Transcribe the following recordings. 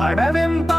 ಹಡವೆಂಬ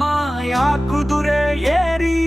ಮಾಯಾ ಕುದುರೆ ಏರಿ,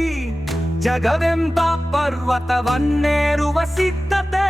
ಜಗವೆಂಬ ಪರ್ವತವನ್ನೇರುವ ಸಿದ್ಧತೆ,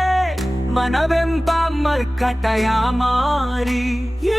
ಮನವೆಂಬ ಮರ್ಕಟಯ ಮಾರಿ.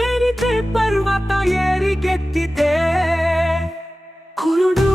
ಏರಿದೆ ಪರ್ವತ, ಏರಿ ಗೆದ್ದಿದೆ. ಕುರುಡು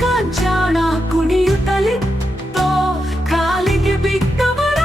ಕಂಚಾಣ ಕುಣಿಯುತ್ತಲಿತ್ತೋ, ಕಾಲಿಗೆ ಬಿದ್ದವರ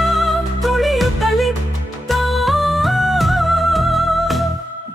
ತುಳಿಯುತ್ತಲಿತ್ತೋ.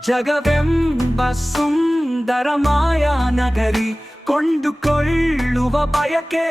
ಜಗವೆಂಬ ಸುಮ್ಮ ಸುಂದರ ಮಾಯಾ ನಗರಿ ಕೊಂಡುಕೊಳ್ಳುವ ಬಯಕೆ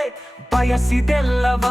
ಬಯಸಿದೆಲ್ಲವ?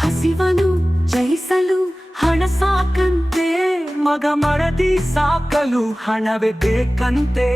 ಹಸಿವನು ಜಯಿಸಲು ಹಣ ಸಾಕಂತೆ, ಮಗ ಮರದಿ ಸಾಕಲು ಹಣವೇ ಬೇಕಂತೆ?